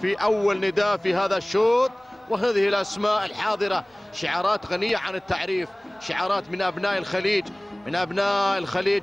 في أول نداء في هذا الشوط. وهذه الأسماء الحاضرة. شعارات غنية عن التعريف. شعارات من أبناء الخليج. من أبناء الخليج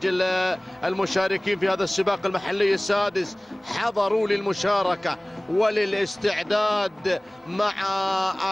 المشاركين في هذا السباق المحلي السادس. حضروا للمشاركة وللاستعداد مع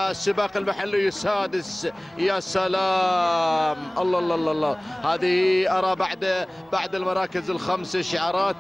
السباق المحلي السادس. يا سلام. الله الله الله, الله. هذه أرى بعد بعد المراكز الخمس شعارات.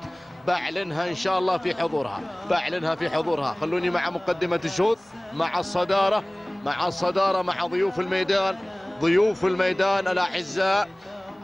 بعلنها إن شاء الله في حضورها. بعلنها في حضورها. خلوني مع مقدمة الشوط مع الصدارة مع الصدارة مع ضيوف الميدان. ضيوف الميدان الأعزاء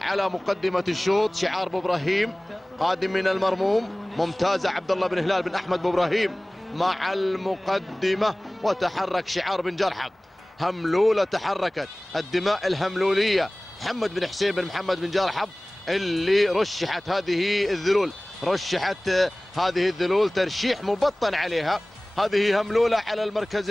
على مقدمة الشوط شعار أبو إبراهيم قادم من المرموم ممتازه عبد الله بن هلال بن أحمد أبو إبراهيم مع المقدمة وتحرك شعار بن جرحب هملولة تحركت الدماء الهملولية. محمد بن حسين بن محمد بن جرحب اللي رشحت هذه الذلول. رشحت هذه الذلول ترشيح مبطن عليها. هذه هملولة على المركز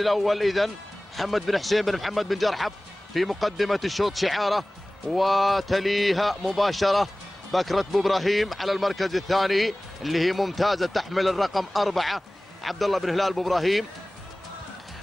الأول. إذا محمد بن حسين بن محمد بن جرحب في مقدمة الشوط شعاره وتليها مباشرة بكرة أبو إبراهيم على المركز الثاني اللي هي ممتازة تحمل الرقم أربعة. عبد الله بن هلال أبو إبراهيم.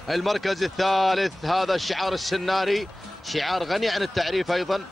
المركز الثالث هذا الشعار السناري. شعار غني عن التعريف أيضا.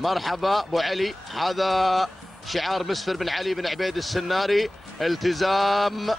مرحبا أبو علي. هذا شعار مسفر بن علي بن عبيد السناري التزام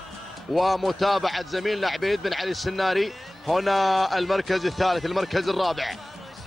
ومتابعة زميلنا عبيد بن علي السناري. هنا المركز الثالث المركز الرابع.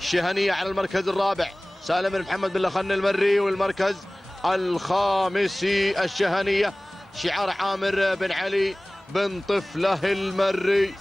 الشهنية على المركز الرابع. سالم بن محمد بن لخن المري والمركز الخامس الشهنية. شعار عامر بن علي بن طفله المري.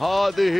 هذه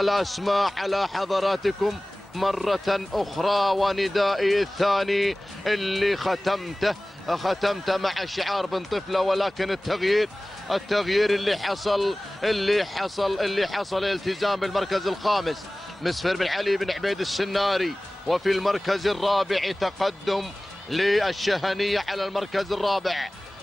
الأسماء على حضراتكم. مرة أخرى وندائي الثاني اللي ختمته ختمت مع شعار بن طفلة. ولكن التغيير التغيير اللي حصل اللي حصل اللي حصل التزام بالمركز الخامس. مسفر بن علي بن عبيد السناري وفي المركز الرابع تقدم للشهنية على المركز الرابع.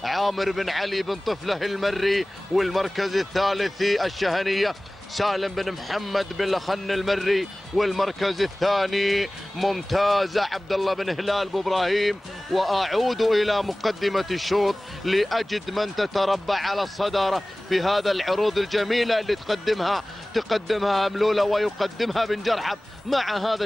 عامر بن علي بن طفلة المري والمركز الثالث الشهنية سالم بن محمد بن لخن المري والمركز الثاني ممتازة عبد الله بن هلال بو إبراهيم. وأعود إلى مقدمة الشوط لأجد من تتربع على الصدارة في هذا العروض الجميلة اللي تقدمها تقدمها ملولة ويقدمها بن جرحب مع هذا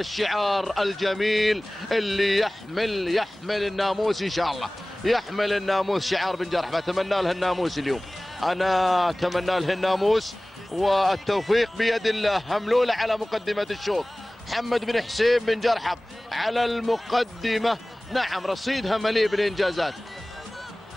الشعار الجميل اللي يحمل يحمل الناموس إن شاء الله. يحمل الناموس شعار بن جرحب. أتمنى له الناموس اليوم. أنا أتمنى له الناموس والتوفيق بيد الله. هملولة على مقدمة الشوط. محمد بن حسين بن جرحب على المقدمة. نعم رصيدها مليء بالإنجازات.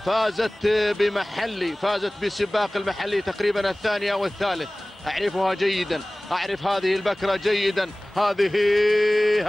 فازت بمحلي فازت بسباق المحلي تقريبا الثانية والثالث. أعرفها جيدا أعرف هذه البكرة جيدا. هذه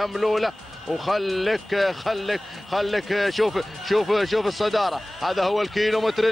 هملولة. وخلك خلك خلك شوف شوف شوف الصدارة. هذا هو الكيلومتر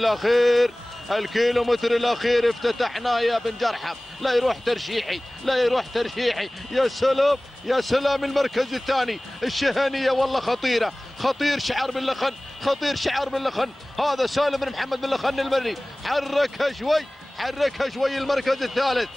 الأخير الكيلومتر الأخير افتتحناه يا بن جرحب لا يروح ترشيحي لا يروح ترشيحي. يا سلام يا سلام المركز الثاني. الشهانيه والله خطيرة. خطير شعر بن لخن خطير شعر بن لخن هذا سالم بن محمد بن لخن المري. حركها شوي حركها شوي المركز الثالث.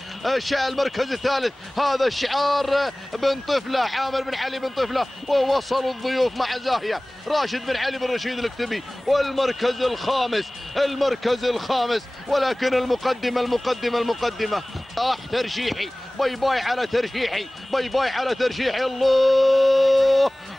المركز الثالث. هذا الشعار بن طفلة عامر بن علي بن طفلة. ووصلوا الضيوف مع زاهية. راشد بن علي بن رشيد الكتبي والمركز الخامس المركز الخامس. ولكن المقدمة المقدمة المقدمة. راح ترشيحي. باي باي على ترشيحي. باي باي على ترشيحي. الله!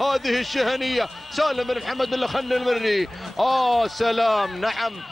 هذه الشهنية. سالم بن محمد بن لخن المري. آه سلام. نعم.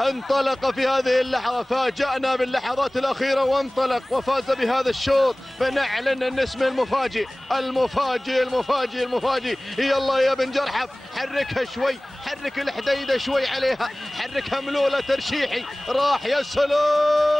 انطلق في هذه اللحظة. فاجأنا باللحظات الأخيرة وانطلق وفاز بهذا الشوط. فنعلن الاسم المفاجئ. المفاجئ المفاجئ المفاجئ. يلا يا بن جرحب حركها شوي. حرك الحديدة شوي عليها. حركها ملولة ترشيحي. راح يا سلام.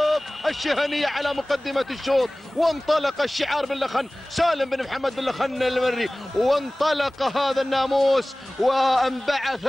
الشهنية على مقدمة الشوط وانطلق الشعار بن لخن سالم بن محمد بن لخن المري وانطلق هذا الناموس وانبعث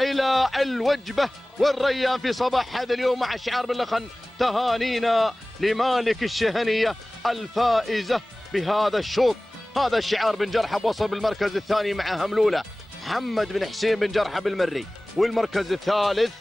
إلى الوجبة والريان في صباح هذا اليوم مع شعار بن لخن تهانينا لمالك الشهنية الفائزة بهذا الشوط. هذا الشعار بن جرحب وصل بالمركز الثاني مع هملولة. محمد بن حسين بن جرحب المري والمركز الثالث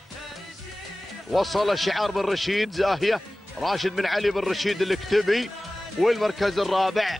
وصل شعار بن رشيد زاهية. راشد بن علي بن رشيد الكتبي والمركز الرابع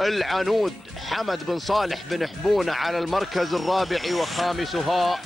العنود حمد بن صالح بن حبونة على المركز الرابع وخامسها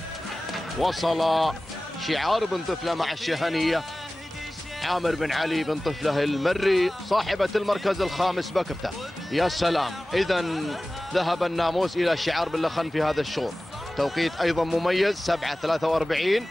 وصل شعار بن طفلة مع الشهنية. عامر بن علي بن طفلة المري صاحبة المركز الخامس بكبته يا سلام. إذا ذهب الناموس إلى شعار باللخن في هذا الشوط. توقيت أيضا مميز 7 43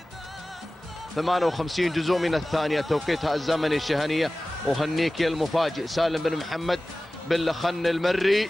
58 جزء من الثانية. توقيتها الزمني الشهنية. وهنيك المفاجئ سالم بن محمد باللخن المري.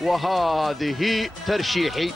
وهذه ترشيحي.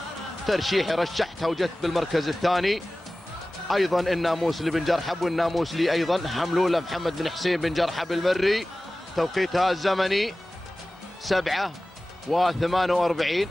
ترشيحي رشحتها وجدت بالمركز الثاني. أيضا الناموس لبن جرحب والناموس لي أيضا. حملولة محمد بن حسين بن جرحب المري. توقيتها الزمني سبعة وثمان وأربعين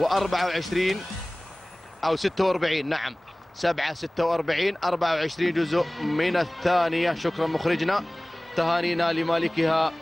وأربعة وعشرين أو ستة وأربعين. نعم. سبعة ستة وأربعين أربعة وعشرين جزء من الثانية. شكرا مخرجنا. تهانينا لمالكها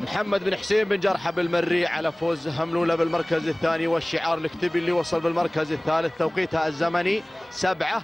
محمد بن حسين بن جرحب المري على فوز هملولة بالمركز الثاني والشعار الكتبي اللي وصل بالمركز الثالث. توقيتها الزمني سبعة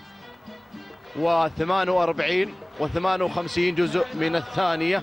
وثمان وأربعين وثمان وخمسين جزء من الثانية.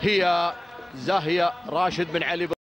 هي زاهية راشد بن علي.